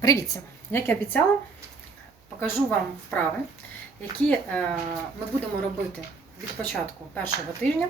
Привіт! Як і обіцяла, покажу вам вправи, які е, ми будемо робити від початку першого тижня.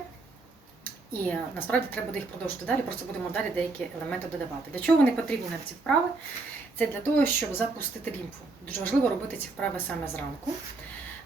І е, насправді треба буде їх продовжити далі, просто будемо далі деякі елементи додавати. Для чого вони потрібні нам ці вправи? Це для того, щоб запустити лімфу. Дуже важливо робити ці вправи саме зранку.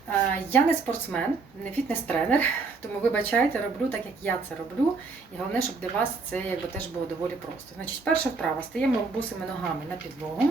Е, Я не спортсмен, не фітнес-тренер, тому вибачайте, роблю так, як я це роблю. І головне, щоб для вас це якби теж було доволі просто. Значить, перша вправа стаємо бусими ногами на підлогу,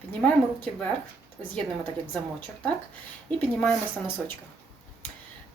піднімаємо руки вверх, з'єднуємо так, як замочок, так? І піднімаємося на носочках.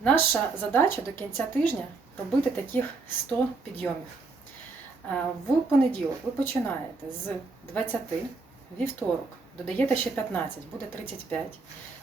Наша задача до кінця тижня робити таких 100 підйомів. Е, В понеділок ви починаєте з 20, вівторок додаєте ще 15, буде 35.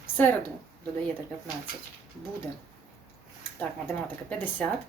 В середу додаєте 15, буде так, математика 50.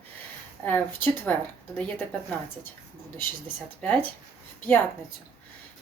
Е, В четвер додаєте 15, буде 65. В п'ятницю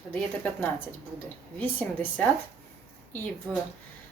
додаєте 15, буде 80. І в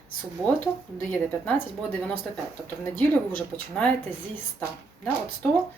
суботу додаєте 15, буде 95. Тобто в неділю ви вже починаєте зі 100. Да? От 100,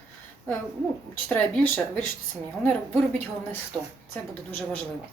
е, ну, чи треба більше, вирішите самі. Головне, виробіть головне 100. Це буде дуже важливо.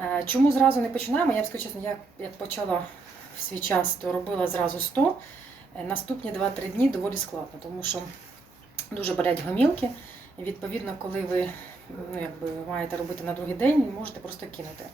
Е, Чому зразу не починаємо? Я б скажу чесно, я як почала в свій час, то робила зразу 100. Е, Наступні 2-3 дні доволі складно, тому що дуже болять гомілки. І відповідно, коли ви ну, якби, маєте робити на другий день, можете просто кинути.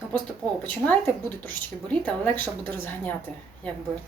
Тому поступово починаєте, буде трошечки боліти, але легше буде розганяти якби,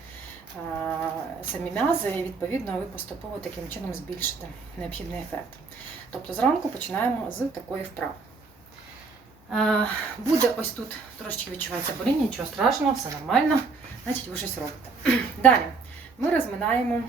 самі м'язи, і відповідно ви поступово таким чином збільшите необхідний ефект. Тобто зранку починаємо з такої вправи. А, Буде ось тут трошечки відчувається боління, нічого страшного, все нормально, значить ви щось робите. Далі ми розминаємо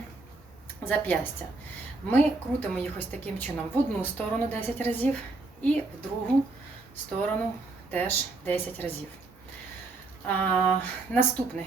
зап'ястя. Ми крутимо їх ось таким чином в одну сторону 10 разів і в другу сторону теж 10 разів. А, наступне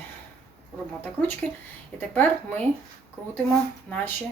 робимо так ручки. І тепер ми крутимо наші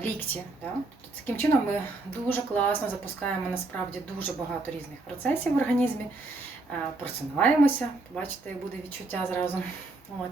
лікті. Да? Тобто, таким чином ми дуже класно запускаємо насправді дуже багато різних процесів в організмі. Просинаємося, побачите, як буде відчуття зразу. От.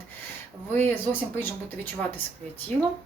Ви зовсім по-іншому будете відчувати своє тіло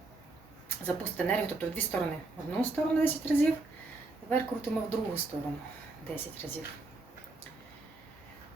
запустити енергію, тобто в дві сторони. В одну сторону 10 разів. Тепер крутимо в другу сторону 10 разів.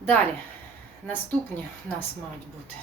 Далі. Наступні в нас мають бути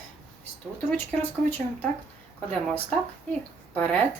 ось тут ручки розкручуємо, так? Кладемо ось так і вперед.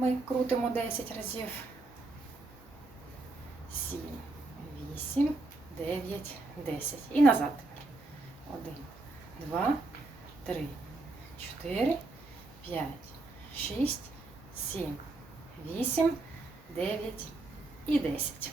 Ми крутимо 10 разів. 7, 8, 9, 10. І назад. 1, 2, 3, 4, 5. 6, 7, 8, 9 і 10.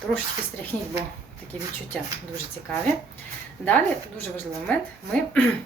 Трошечки стряхніть, бо такі відчуття дуже цікаві. Далі, дуже важливий момент, ми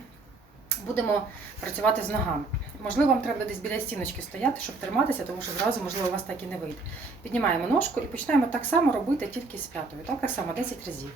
будемо працювати з ногами. Можливо, вам треба десь біля стіночки стояти, щоб триматися, тому що зразу, можливо, у вас так і не вийде. Піднімаємо ножку і починаємо так само робити тільки з п'ятою. Так, так само 10 разів.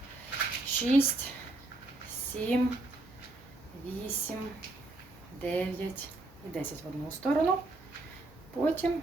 6, 7, 8, 9 і 10 в одну сторону. Потім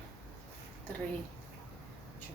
3,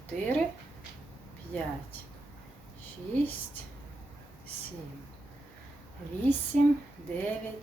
4, 5, 6, 7, 8, 9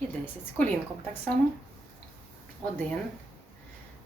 і 10. З колінком так само. 1,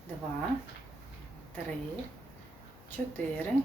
2, 3, 4,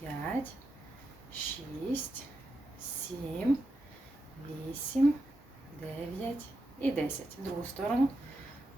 5, 6, 7, 8, 9 і 10. В другу сторону.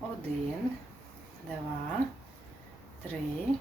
1, 2, 3,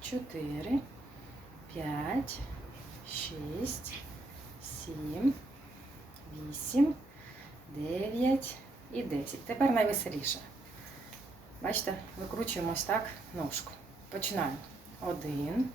4, 5, 6, 7, 8, 9 і 10. Тепер найвеселіше. Бачите, викручуємо ось так ножку. Починаємо. 1,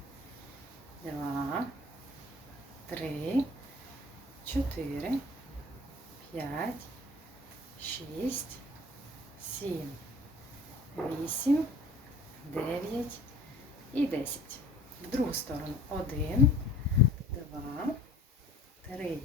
2, 3, 4, 5, 6, 7, 8, 9 і 10. В другу сторону. 1, 2, 3,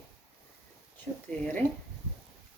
4,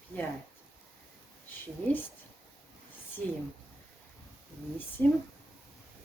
5, 6, 7, 8,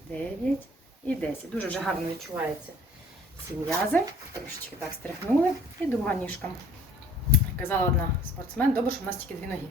9 і 10. Дуже вже гарно відчувається ці м'язи. Трошечки так стряхнули. І друга ніжка. Казала одна спортсмен, добре, що в нас тільки дві ноги.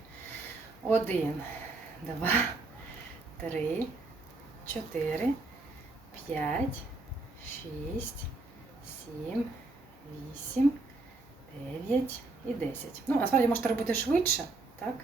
Один, два, три, чотири, п'ять, шість, сім, вісім, 9 і 10. Ну, насправді можете робити швидше, так?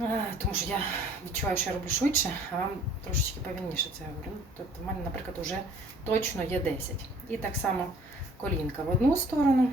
Е, Тому що я відчуваю, що я роблю швидше, а вам трошечки повільніше це говорю. Ну, Тобто в мене, наприклад, вже точно є 10. І так само колінка в одну сторону.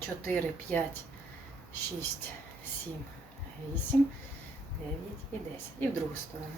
4, 5, 6, 7, 8, 9 і 10. І в другу сторону.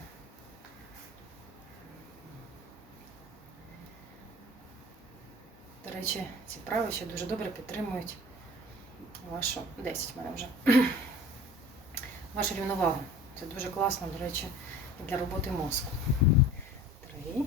До речі, ці вправи ще дуже добре підтримують вашу 10 в мене вже. Вашу рівновагу. Це дуже класно, до речі, для роботи мозку. 3,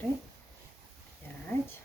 4, 5,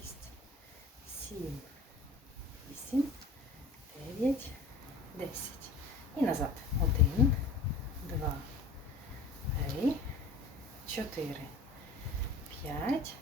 6, 7, 8, 9, 10. І назад. 1, 2, 3, 4, 5,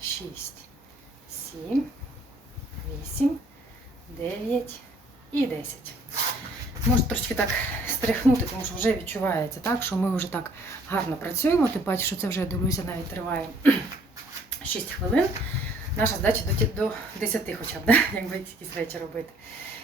6, 7, 8, 9 і 10. Можете трошки так стряхнути, тому що вже відчувається так, що ми вже так гарно працюємо. Тим паче, що це вже, я дивлюся, навіть триває 6 хвилин. Наша задача до, 10 хоча б, да? якби якісь речі робити.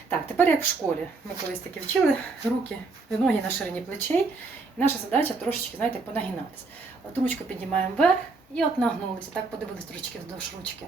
Так, тепер як в школі. Ми колись таки вчили руки, ноги на ширині плечей. І наша задача трошечки, знаєте, понагинатись. От ручку піднімаємо вверх і от нагнулися. Так подивились трошечки вздовж ручки.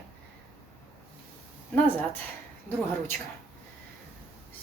Назад. Друга ручка.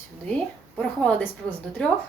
Сюди. Порахували десь приблизно до трьох.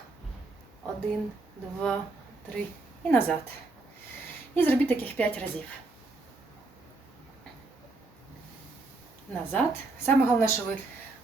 Один, два, три. І назад. І зробіть таких п'ять разів. Назад. Саме головне, що ви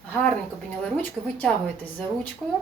гарненько підняли ручку, витягуєтесь за ручкою,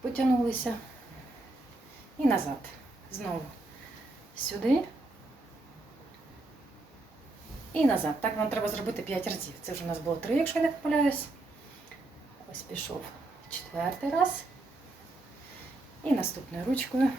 потягнулися. І назад. Знову. Сюди. І назад. Так нам треба зробити 5 разів. Це вже у нас було 3, якщо я не помиляюсь. Ось пішов четвертий раз. І наступною ручкою.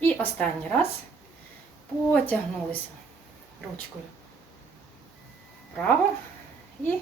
І останній раз потягнулися ручкою вправо і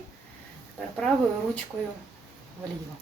правою ручкою вліво.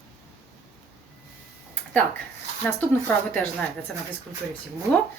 Так, наступну вправу теж знаєте, це на фізкультурі всіх було.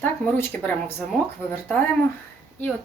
Так, ми ручки беремо в замок, вивертаємо і от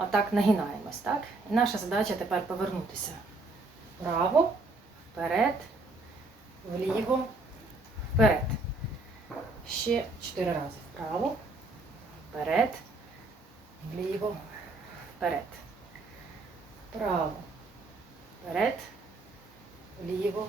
отак нагинаємось. Так? І наша задача тепер повернутися вправо, вперед, вліво, вперед. Ще чотири рази. Вправо, вперед, вліво, вперед. Вправо, вперед, вліво,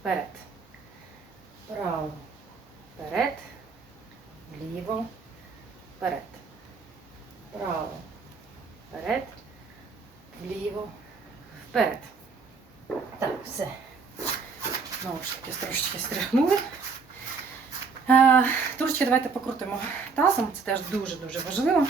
вперед. Вправо, вперед, вліво, вперед. Вправо, вперед, вліво, вперед. Так, все. Знову ж таки, трошечки стряхнули. Е, Трошечки давайте покрутимо тазом, це теж дуже-дуже важливо.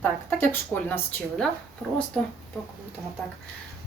Так, так як в школі нас вчили, да? просто покрутимо так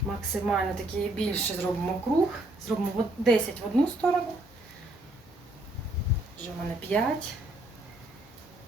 максимально такий більше зробимо круг. Зробимо 10 в одну сторону. Вже в мене 5,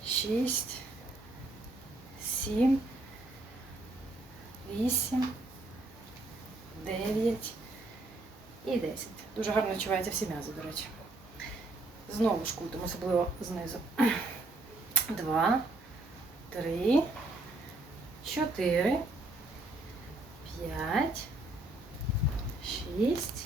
6, 7, 8, 9 і 10. Дуже гарно відчуваються всі м'язи, до речі. Знову ж крутимо, особливо знизу. Два, три, чотири, п'ять, шість,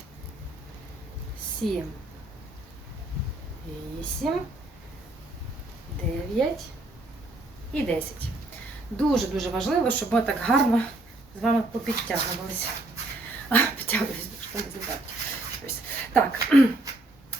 сім, вісім, дев'ять. І десять. Дуже-дуже важливо, щоб ми так гарно з вами попідтягувалися. А, що не. Так.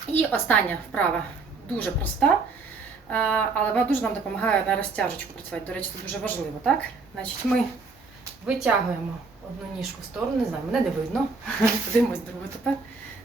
І остання вправа дуже проста, але вона дуже нам допомагає на розтяжечку працювати. До речі, це дуже важливо, так? Значить, ми витягуємо одну ніжку в сторону, не знаю, мене не видно. Подивимось другу тепер.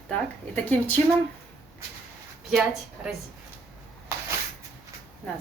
Так. І таким чином 5 разів. Назад.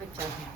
Витягуємо.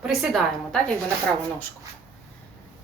Присідаємо, так, якби на праву ножку.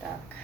Так.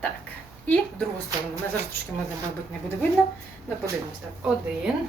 Так. І в другу сторону. Ми зараз трошки мабуть, не буде видно. Ну, подивимось так. Один.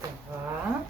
Два.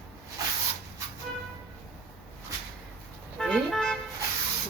Три.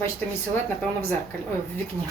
Бачите, мій силует, напевно, в зеркалі. Ой, в вікні.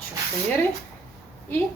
Чотири. І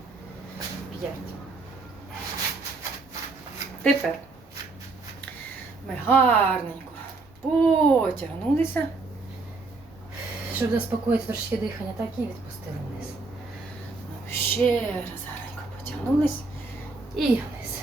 п'ять. Тепер ми гарненько потягнулися, щоб заспокоїти трошки дихання, так і відпустили вниз. Ще раз гарненько потягнулись і вниз.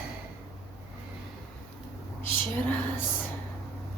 Ще раз.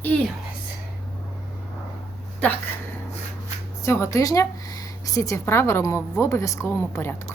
І вниз. Так. Цього тижня всі ці вправи робимо в обов'язковому порядку.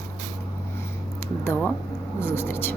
До зустрічі!